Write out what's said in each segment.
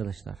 Arkadaşlar.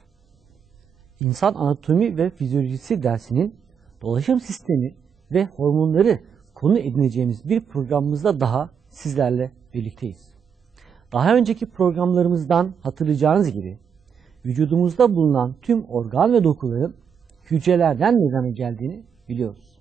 İnsan anatomi ve fizyolojisi dersinin dolaşım sistemi ve hormonları konu edineceğimiz bir programımızda daha sizlerle birlikteyiz. Daha önceki programlarımızdan hatırlayacağınız gibi vücudumuzda bulunan tüm organ ve dokuların hücrelerden meydana geldiğini biliyoruz.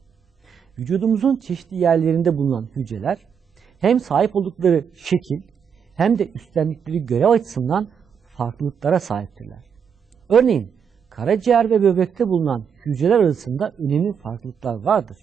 Vücudumuzun çeşitli yerlerinde bulunan hücreler hem sahip oldukları şekil hem de üstlendikleri görev açısından farklılıklara sahiptirler. Örneğin karaciğer ve böbrekte bulunan hücreler arasında önemli farklılıklar vardır.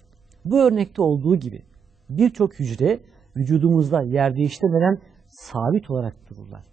Bu örnekte olduğu gibi birçok hücre vücudumuzda yer değiştirmeden sabit olarak dururlar.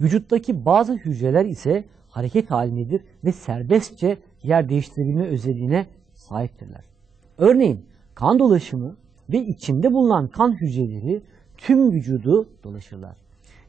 Vücuttaki bazı hücreler ise hareket halindedir ve serbestçe yer değiştirebilme özelliğine sahiptirler. Örneğin kan dolaşımı ve içinde bulunan kan hücreleri tüm vücudu dolaşırlar.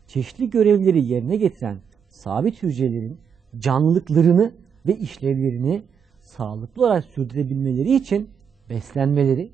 Çeşitli görevleri yerine getiren sabit hücrelerin canlılıklarını ve işlevlerini sağlıklı olarak sürdürebilmeleri için beslenmeleri,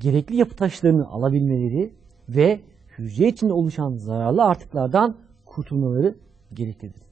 gerekli yapı taşlarını alabilmeleri ve hücre içinde oluşan zararlı artıklardan kurtulmaları gereklidir.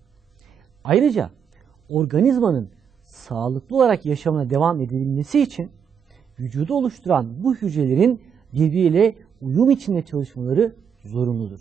Ayrıca organizmanın sağlıklı olarak yaşamına devam edebilmesi için vücudu oluşturan bu hücrelerin birbiriyle uyum içinde çalışmaları zorunludur.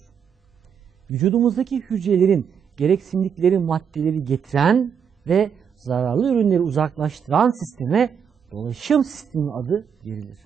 Vücudumuzdaki hücrelerin gereksinlikleri maddeleri getiren ve zararlı ürünleri uzaklaştıran sisteme dolaşım sistemi adı verilir.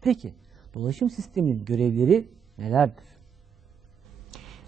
Peki dolaşım sisteminin görevleri nelerdir?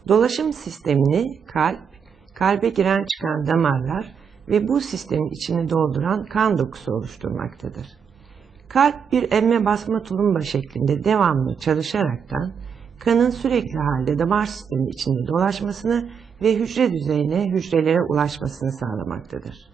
Dolaşım sistemini kalp, kalbe giren çıkan damarlar ve bu sistemin içini dolduran kan dokusu oluşturmaktadır. Kalp bir emme basma tulumba şeklinde devamlı çalışaraktan kanın sürekli halde damar sistemi içinde dolaşmasını ve hücre düzeyine hücrelere ulaşmasını sağlamaktadır.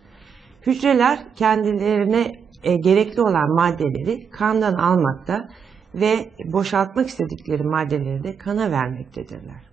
Hücreler kendilerine e, gerekli olan maddeleri kandan almakta ve boşaltmak istedikleri maddeleri de kana vermektedirler.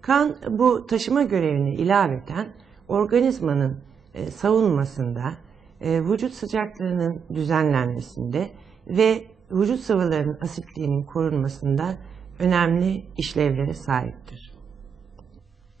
Kan bu taşıma görevini ilaveten organizmanın e, savunmasında, e, vücut sıcaklığının düzenlenmesinde ve vücut sıvılarının asitliğinin korunmasında önemli işlevlere sahiptir.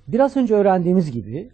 Biraz önce öğrendiğimiz gibi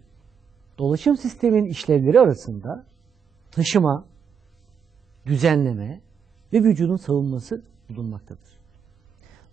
dolaşım sisteminin işlevleri arasında taşıma, düzenleme ve vücudun savunması bulunmaktadır.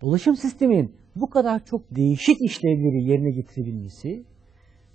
Dolaşım sisteminin bu kadar çok değişik işlevleri yerine getirebilmesi,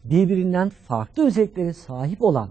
birbirinden farklı özelliklere sahip olan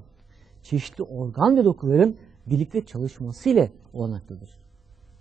çeşitli organ ve dokuların birlikte çalışması ile olanaktadır.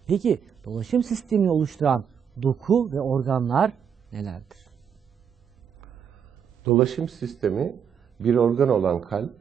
Peki dolaşım sistemini oluşturan doku ve organlar nelerdir? Dolaşım sistemi bir organ olan kalp,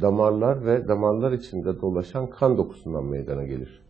damarlar ve damarlar içinde dolaşan kan dokusundan meydana gelir.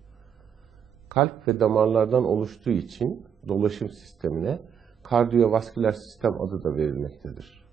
Kalp ve damarlardan oluştuğu için dolaşım sistemine kardiyovasküler sistem adı da verilmektedir.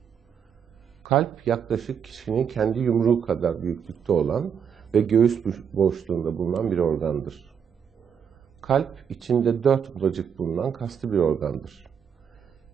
Kalp yaklaşık kişinin kendi yumruğu kadar büyüklükte olan ve göğüs boşluğunda bulunan bir organdır. Kalp içinde dört odacık bulunan kaslı bir organdır.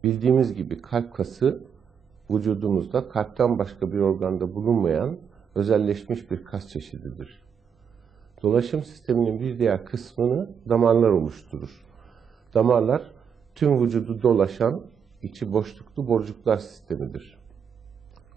Bildiğimiz gibi kalp kası vücudumuzda kalpten başka bir organda bulunmayan özelleşmiş bir kas çeşididir. Dolaşım sisteminin bir diğer kısmını damarlar oluşturur. Damarlar tüm vücudu dolaşan içi boşluklu borucuklar sistemidir.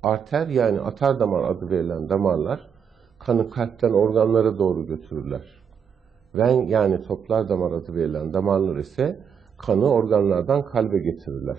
Arter yani atar damar adı verilen damarlar kanı kalpten organlara doğru götürürler. Ven yani toplar damar adı verilen damarlar ise kanı organlardan kalbe getirirler.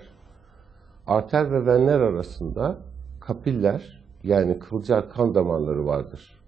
Arter ve venler arasında kapiller yani kılcal kan damarları vardır.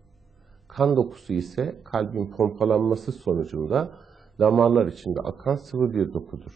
Kan dokusu ise kalbin pompalanması sonucunda damarlar içinde akan sıvı bir dokudur.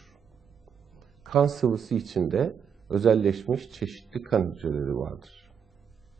Kan sıvısı içinde özelleşmiş çeşitli kan hücreleri vardır.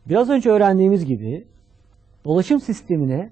Biraz önce öğrendiğimiz gibi dolaşım sistemine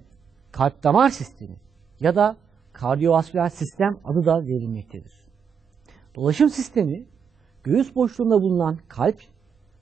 kalp damar sistemi ya da kardiyovasküler sistem adı da verilmektedir. Dolaşım sistemi göğüs boşluğunda bulunan kalp,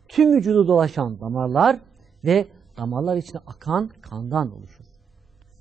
tüm vücudu dolaşan damarlar ve damarlar içine akan kandan oluşur.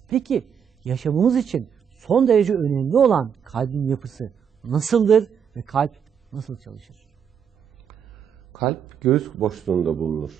Peki yaşamımız için son derece önemli olan kalbin yapısı nasıldır ve kalp nasıl çalışır? Kalp göğüs boşluğunda bulunur.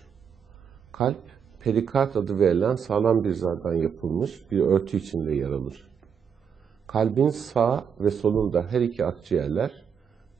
Kalp perikard adı verilen sağlam bir zardan yapılmış bir örtü içinde yer alır. Kalbin sağ ve solunda her iki akciğerler,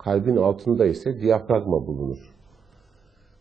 kalbin altında ise diyafragma bulunur.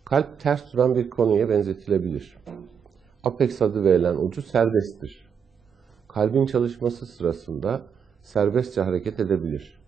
Kalp ters duran bir konuya benzetilebilir. Apex adı verilen ucu serbesttir. Kalbin çalışması sırasında serbestçe hareket edebilir.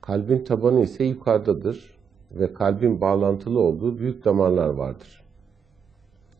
Kalbin tabanı ise yukarıdadır ve kalbin bağlantılı olduğu büyük damarlar vardır.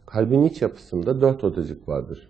Kalbin iç yapısında dört odacık vardır.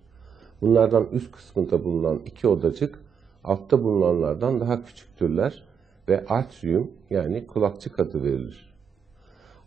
Bunlardan üst kısmında bulunan iki odacık, altta bulunanlardan daha küçüktürler ve atrium yani kulakçık adı verilir.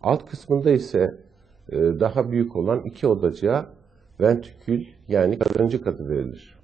Alt kısmında ise e, daha büyük olan iki odacığa ventrikül yani karıncık adı verilir.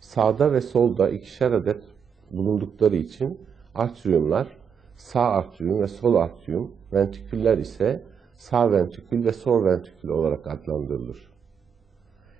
Sağda ve solda ikişer adet bulundukları için atriumlar sağ atrium ve sol atrium, ventriküller ise sağ ventrikül ve sol ventrikül olarak adlandırılır.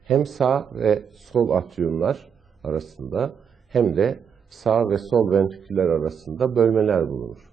Hem sağ ve sol atriumlar arasında hem de sağ ve sol ventriküller arasında bölmeler bulunur.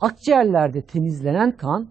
Akciğerlerde temizlenen kan,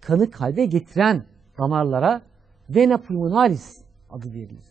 kanı kalbe getiren damarlara vena pulmonalis adı verilir.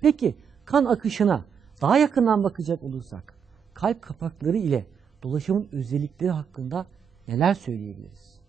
Peki kan akışına daha yakından bakacak olursak, kalp kapakları ile dolaşımın özellikleri hakkında neler söyleyebiliriz?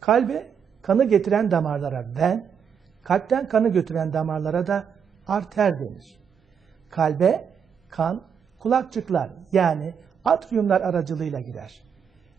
Kalbe kanı getiren damarlara ven, kalpten kanı götüren damarlara da arter denir. Kalbe kan kulakçıklar yani atriumlar aracılığıyla girer.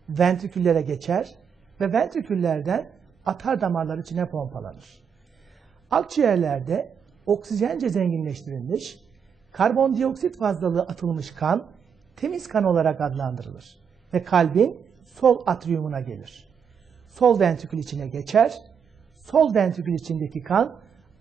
Ventriküllere geçer ve ventriküllerden atar damarlar içine pompalanır. Akciğerlerde oksijence zenginleştirilmiş, karbondioksit fazlalığı atılmış kan temiz kan olarak adlandırılır ve kalbin sol atriumuna gelir. Sol ventrikül içine geçer, sol ventrikül içindeki kan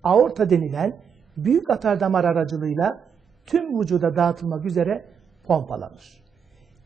aorta denilen büyük atar damar aracılığıyla tüm vücuda dağıtılmak üzere pompalanır.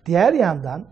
Diğer yandan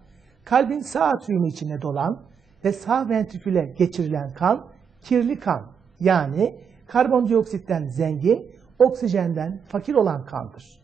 kalbin sağ atriumu içine dolan ve sağ ventriküle geçirilen kan kirli kan yani karbondioksitten zengin, oksijenden fakir olan kandır.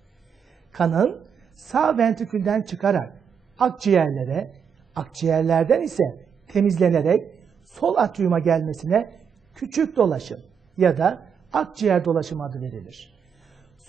Kanın sağ ventrikülden çıkarak akciğerlere, akciğerlerden ise temizlenerek sol atriuma gelmesine küçük dolaşım ya da akciğer dolaşım adı verilir.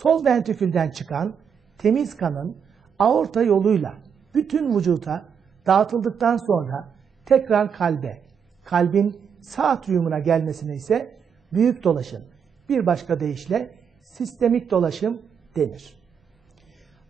Sol ventrikülden çıkan temiz kanın aorta yoluyla bütün vücuta dağıtıldıktan sonra tekrar kalbe, kalbin sağ atriumuna gelmesine ise büyük dolaşım, bir başka deyişle sistemik dolaşım denir.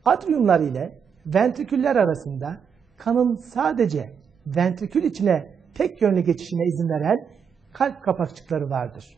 Atriumlar ile ventriküller arasında kanın sadece ventrikül içine tek yönlü geçişine izin veren kalp kapakçıkları vardır.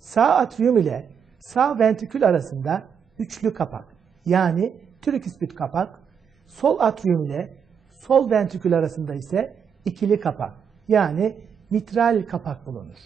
Sağ atrium ile sağ ventrikül arasında üçlü kapak yani tricuspid kapak, sol atrium ile sol ventrikül arasında ise ikili kapak yani mitral kapak bulunur.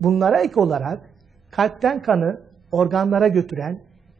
Bunlara ek olarak kalpten kanı organlara götüren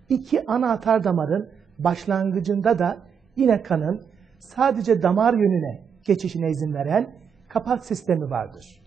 iki ana atar damarın başlangıcında da yine kanın sadece damar yönüne geçişine izin veren kapak sistemi vardır.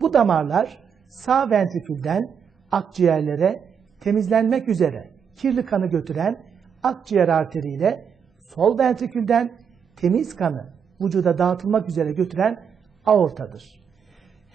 Bu damarlar sağ ventrikülden akciğerlere temizlenmek üzere kirli kanı götüren akciğer arteriyle sol ventrikülden temiz kanı vücuda dağıtılmak üzere götüren aortadır.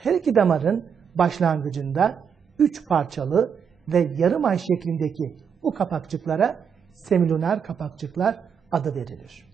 Her iki damarın başlangıcında üç parçalı ve yarım ay şeklindeki bu kapakçıklara semilunar kapakçıklar adı verilir.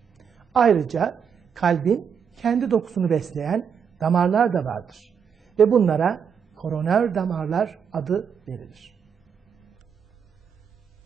Ayrıca kalbin kendi dokusunu besleyen damarlar da vardır ve bunlara koroner damarlar adı verilir.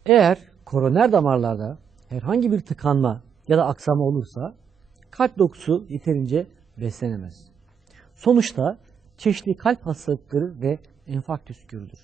Eğer koroner damarlarda herhangi bir tıkanma ya da aksama olursa kalp dokusu yeterince beslenemez. Sonuçta çeşitli kalp hastalıkları ve enfarktüs görülür.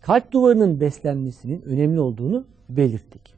Kalp duvarının beslenmesinin önemli olduğunu belirttik.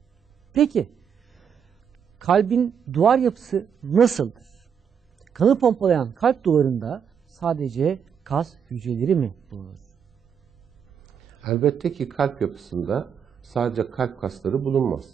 Peki kalbin duvar yapısı nasıldır? Kanı pompalayan kalp duvarında sadece kas hücreleri mi bulunur? Elbette ki kalp yapısında sadece kalp kasları bulunmaz.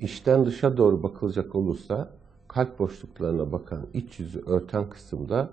İçten dışa doğru bakılacak olursa kalp boşluklarına bakan iç yüzü örten kısımda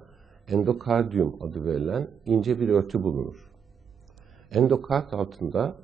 endokardiyum adı verilen ince bir örtü bulunur. Endokard altında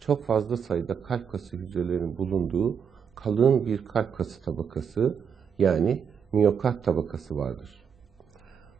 çok fazla sayıda kalp kası hücrelerinin bulunduğu kalın bir kalp kası tabakası yani miyokard tabakası vardır.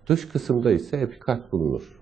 Dış kısımda ise epikard bulunur.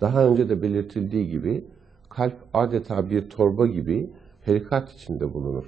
Daha önce de belirtildiği gibi kalp adeta bir torba gibi perikard içinde bulunur.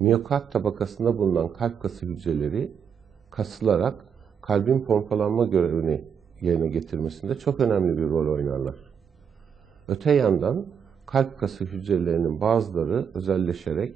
Miyokard tabakasında bulunan kalp kası hücreleri kasılarak kalbin pompalanma görevini yerine getirmesinde çok önemli bir rol oynarlar. Öte yandan kalp kası hücrelerinin bazıları özelleşerek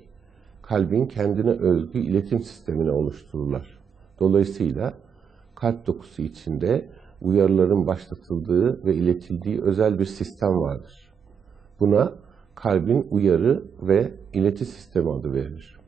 kalbin kendine özgü iletim sistemini oluştururlar. Dolayısıyla kalp dokusu içinde uyarıların başlatıldığı ve iletildiği özel bir sistem vardır. Buna kalbin uyarı ve ileti sistemi adı verilir.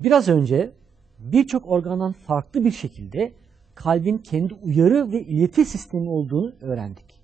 Biraz önce birçok organdan farklı bir şekilde kalbin kendi uyarı ve ileti sistemi olduğunu öğrendik.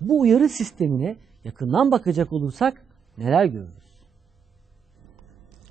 Bu uyarı sistemine yakından bakacak olursak neler görürüz?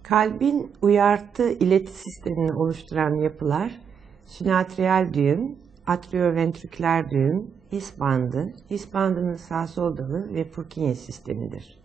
Kalbin uyartı ileti sistemini oluşturan yapılar sinatriyal düğüm, atrioventriküler düğüm, his bandı, his bandının sağ sol dalı ve Purkinje sistemidir.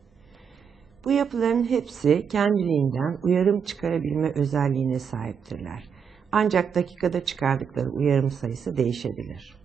Bu yapıların hepsi kendiliğinden uyarım çıkarabilme özelliğine sahiptirler. Ancak dakikada çıkardıkları uyarım sayısı değişebilir.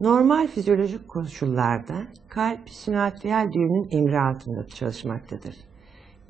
Normal fizyolojik koşullarda kalp sinatriyal düğümün emri altında çalışmaktadır.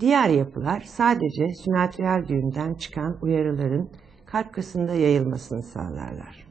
Diğer yapılar sadece sinatriyal düğümden çıkan uyarıların kalp kasında yayılmasını sağlarlar.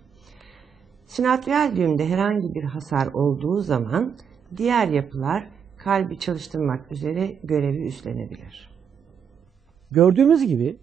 Sinatriyal düğümde herhangi bir hasar olduğu zaman diğer yapılar kalbi çalıştırmak üzere görevi üstlenebilir. Gördüğümüz gibi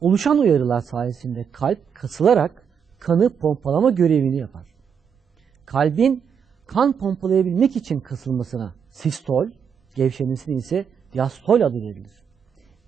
oluşan uyarılar sayesinde kalp kasılarak kanı pompalama görevini yapar. Kalbin kan pompalayabilmek için kasılmasına sistol, gevşemesine ise diastol adı verilir.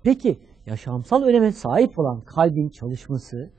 Peki yaşamsal öneme sahip olan kalbin çalışması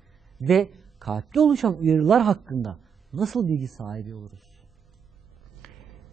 ve kalpte oluşan uyarılar hakkında nasıl bilgi sahibi oluruz?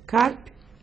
Kalp,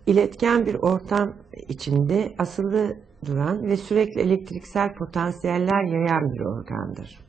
iletken bir ortam içinde asılı duran ve sürekli elektriksel potansiyeller yayan bir organdır.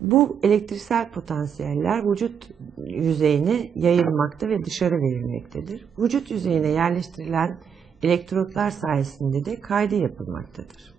Bu elektriksel potansiyeller vücut yüzeyine yayılmakta ve dışarı verilmektedir. Vücut yüzeyine yerleştirilen elektrotlar sayesinde de kaydı yapılmaktadır.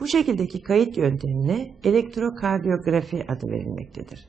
Bu şekildeki kayıt yöntemine elektrokardiyografi adı verilmektedir.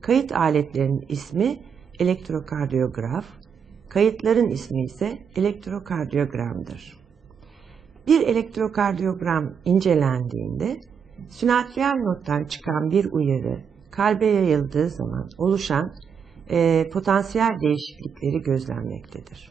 Kayıt aletlerinin ismi elektrokardiyograf, kayıtların ismi ise elektrokardiyogramdır. Bir elektrokardiyogram incelendiğinde sinatriyal nottan çıkan bir uyarı kalbe yayıldığı zaman oluşan e, potansiyel değişiklikleri gözlenmektedir.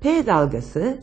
P dalgası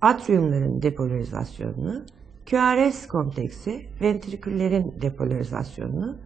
atriumların depolarizasyonunu, QRS kompleksi ventriküllerin depolarizasyonunu,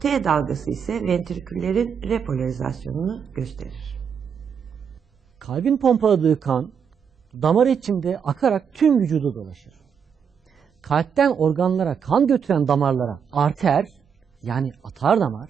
T dalgası ise ventriküllerin repolarizasyonunu gösterir. Kalbin pompaladığı kan damar içinde akarak tüm vücuda dolaşır. Kalpten organlara kan götüren damarlara arter yani atar damar,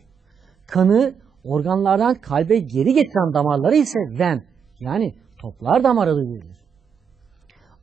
kanı organlardan kalbe geri getiren damarlara ise ven yani toplar damar adı verilir.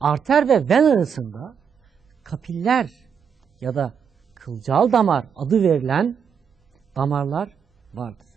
Arter ve ven arasında kapiller ya da kılcal damar adı verilen damarlar vardır.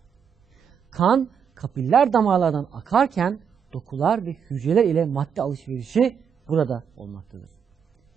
Kan kapiller damarlardan akarken dokular ve hücreler ile madde alışverişi burada olmaktadır.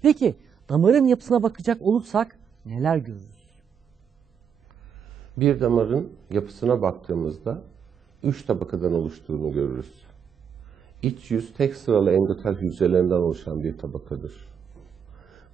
Peki damarın yapısına bakacak olursak neler görürüz? Bir damarın yapısına baktığımızda üç tabakadan oluştuğunu görürüz. İç yüz tek sıralı endotel hücrelerinden oluşan bir tabakadır.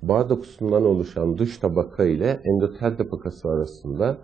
Bağ dokusundan oluşan dış tabaka ile endotel tabakası arasında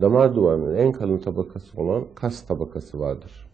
damar duvarının en kalın tabakası olan kas tabakası vardır.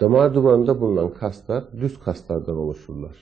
Damar duvarında bulunan kaslar düz kaslardan oluşurlar.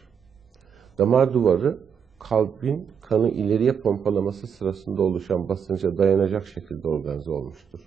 Damar duvarı kalbin kanı ileriye pompalaması sırasında oluşan basınca dayanacak şekilde organize olmuştur.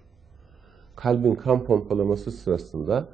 Kalbin kan pompalaması sırasında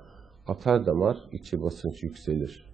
atar damar içi basınç yükselir.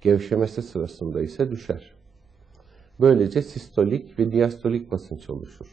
Gevşemesi sırasında ise düşer. Böylece sistolik ve diastolik basınç oluşur.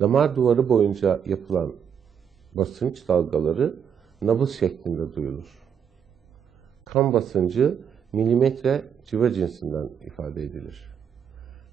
Damar duvarı boyunca yapılan basınç dalgaları nabız şeklinde duyulur. Kan basıncı milimetre civa cinsinden ifade edilir.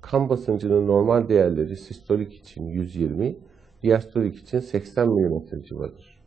Kan basıncının normal değerleri sistolik için 120, diastolik için 80 mm civadır.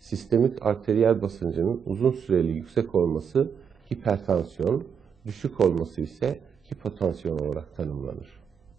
Sistemik arteriyel basıncının uzun süreli yüksek olması hipertansiyon, düşük olması ise hipotansiyon olarak tanımlanır.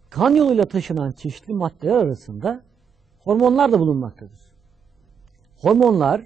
Kan yoluyla taşınan çeşitli maddeler arasında hormonlar da bulunmaktadır. Hormonlar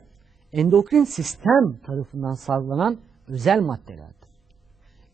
endokrin sistem tarafından salgılanan özel maddelerdir.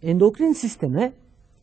Endokrin sisteme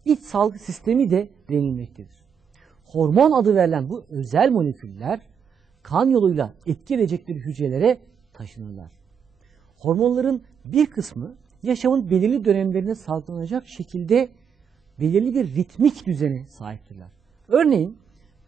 iç salgı sistemi de denilmektedir. hormon adı verilen bu özel moleküller kan yoluyla etki edecekleri hücrelere taşınırlar. Hormonların bir kısmı yaşamın belirli dönemlerinde salgılanacak şekilde belirli bir ritmik düzene sahiptirler. Örneğin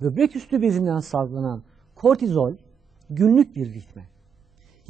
böbrek üstü bezinden salgılanan kortizol günlük bir ritme,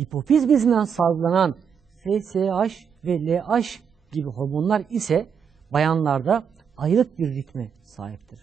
hipofiz bezinden salgılanan FSH ve LH gibi hormonlar ise bayanlarda aylık bir ritme sahiptir.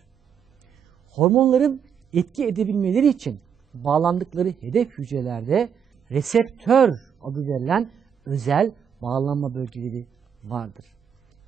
Hormonların etki edebilmeleri için bağlandıkları hedef hücrelerde reseptör adı verilen özel bağlanma bölgeleri vardır.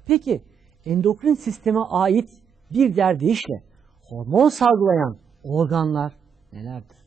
Peki endokrin sisteme ait bir diğer deyişle hormon salgılayan organlar nelerdir?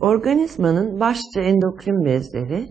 Organizmanın başta endokrin bezleri,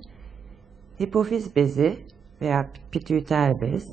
hipofiz bezi veya pituiter bez,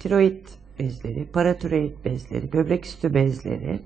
tiroid bezleri, paratiroid bezleri, böbrek üstü bezleri,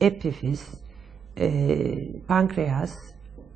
epifiz, e, pankreas,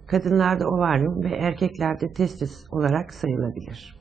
kadınlarda ovaryum ve erkeklerde testis olarak sayılabilir.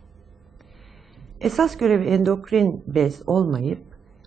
Esas görevi endokrin bez olmayıp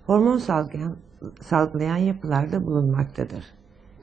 hormon salgılayan, salgılayan yapılarda bulunmaktadır.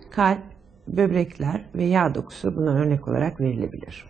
Kalp, böbrekler ve yağ dokusu buna örnek olarak verilebilir.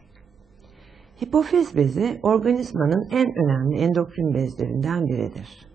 Hipofiz bezi organizmanın en önemli endokrin bezlerinden biridir.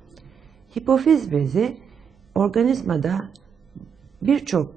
Hipofiz bezi organizmada birçok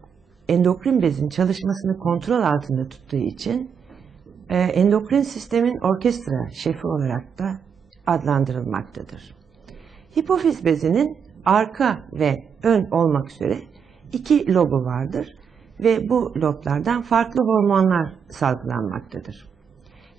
endokrin bezin çalışmasını kontrol altında tuttuğu için e, endokrin sistemin orkestra şefi olarak da adlandırılmaktadır. Hipofiz bezinin arka ve ön olmak üzere iki lobu vardır ve bu loblardan farklı hormonlar salgılanmaktadır.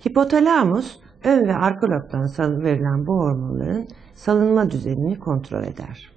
Hipotalamus ön ve arka lobdan verilen bu hormonların salınma düzenini kontrol eder.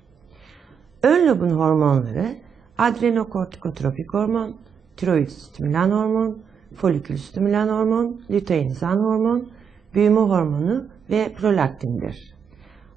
Ön lobun hormonları adrenokortikotropik hormon, tiroid stimülan hormon, folikül stimülan hormon, luteinizan hormon, büyüme hormonu ve prolaktindir.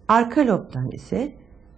Arka lobdan ise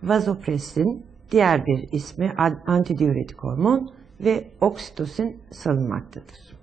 vazopresin diğer bir ismi antidiüretik hormon ve oksitosin salınmaktadır.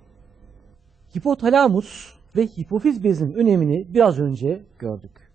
Hipotalamus ve hipofiz bezinin önemini biraz önce gördük.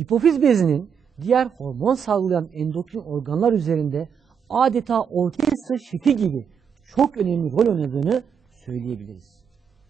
Hipofiz bezinin diğer hormon salgılayan endokrin organlar üzerinde adeta orkestra şefi gibi çok önemli rol oynadığını söyleyebiliriz.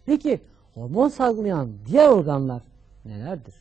Peki hormon salgılayan diğer organlar nelerdir?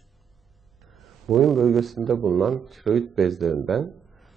Boyun bölgesinde bulunan tiroid bezlerinden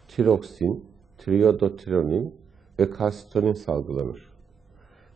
tiroksin, triodotironin ve kalsitonin salgılanır.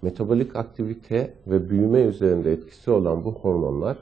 Metabolik aktivite ve büyüme üzerinde etkisi olan bu hormonlar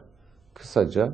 kısaca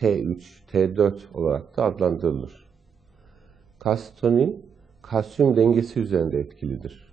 T3, T4 olarak da adlandırılır. Kalsitonin kalsiyum dengesi üzerinde etkilidir.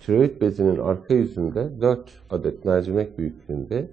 Tiroid bezinin arka yüzünde 4 adet mercimek büyüklüğünde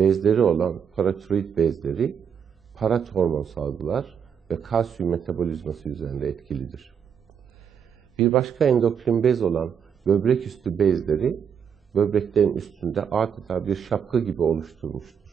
bezleri olan paratiroid bezleri parat hormon salgılar ve kalsiyum metabolizması üzerinde etkilidir. Bir başka endokrin bez olan böbrek üstü bezleri böbreklerin üstünde adeta bir şapka gibi oluşturmuştur.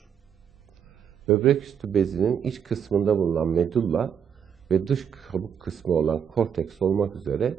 Böbrek üstü bezinin iç kısmında bulunan medulla ve dış kabuk kısmı olan korteks olmak üzere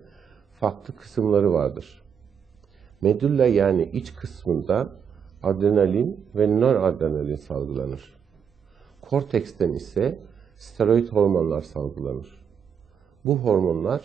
farklı kısımları vardır. Medulla yani iç kısmında adrenalin ve noradrenalin salgılanır. Korteksten ise steroid hormonlar salgılanır. Bu hormonlar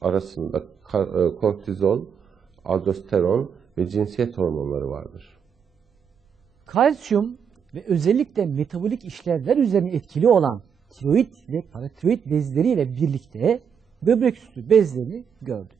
arasında e, kortizol, aldosteron ve cinsiyet hormonları vardır. Kalsiyum ve özellikle metabolik işlevler üzerine etkili olan tiroid ve paratiroid bezleriyle birlikte böbrek üstü bezlerini gördük.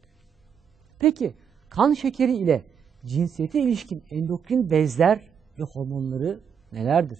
Peki kan şekeri ile cinsiyete ilişkin endokrin bezler ve hormonları nelerdir?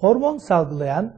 Hormon salgılayan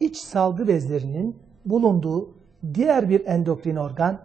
iç salgı bezlerinin bulunduğu diğer bir endokrin organ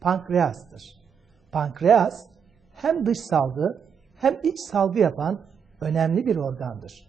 pankreastır. Pankreas hem dış salgı hem iç salgı yapan önemli bir organdır.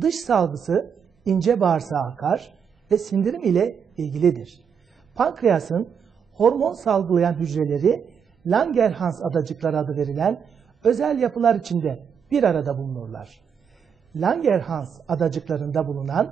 Dış salgısı ince bağırsağa akar ve sindirim ile ilgilidir. Pankreasın hormon salgılayan hücreleri Langerhans adacıkları adı verilen özel yapılar içinde bir arada bulunurlar. Langerhans adacıklarında bulunan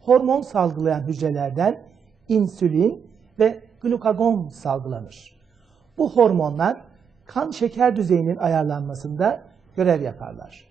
hormon salgılayan hücrelerden insülin ve glukagon salgılanır. Bu hormonlar kan şeker düzeyinin ayarlanmasında görev yaparlar.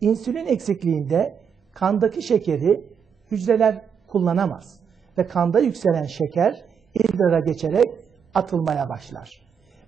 İnsülin eksikliğinde kandaki şekeri hücreler kullanamaz ve kanda yükselen şeker idrara geçerek atılmaya başlar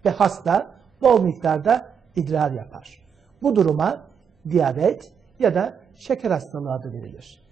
ve hasta bol miktarda idrar yapar. Bu duruma diyabet ya da şeker hastalığı adı verilir.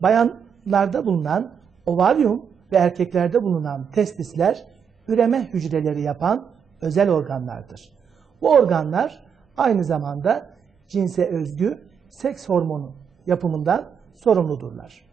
Bayanlarda bulunan ovaryum ve erkeklerde bulunan testisler üreme hücreleri yapan özel organlardır. Bu organlar aynı zamanda cinse özgü seks hormonu yapımından sorumludurlar.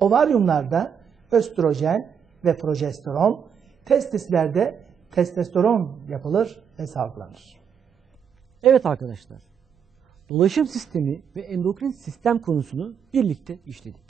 Ovaryumlarda östrojen ve progesteron, testislerde testosteron yapılır ve salgılanır. Evet arkadaşlar, dolaşım sistemi ve endokrin sistem konusunu birlikte işledik.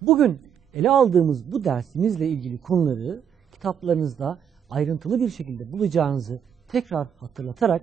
Bugün ele aldığımız bu dersimizle ilgili konuları kitaplarınızda ayrıntılı bir şekilde bulacağınızı tekrar hatırlatarak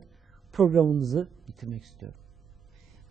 programımızı bitirmek istiyorum.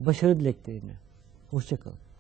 Başarı dileklerimle. Hoşçakalın.